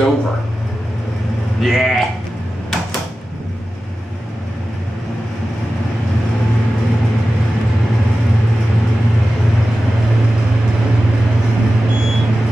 Dover. Yeah.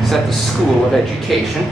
It's at the School of Education.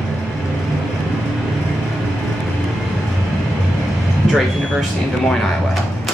Drake University in Des Moines, Iowa.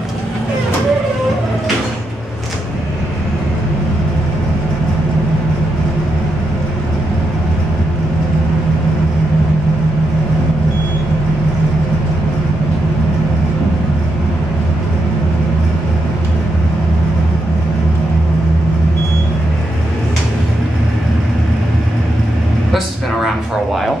This has been around for a while.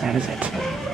That is it.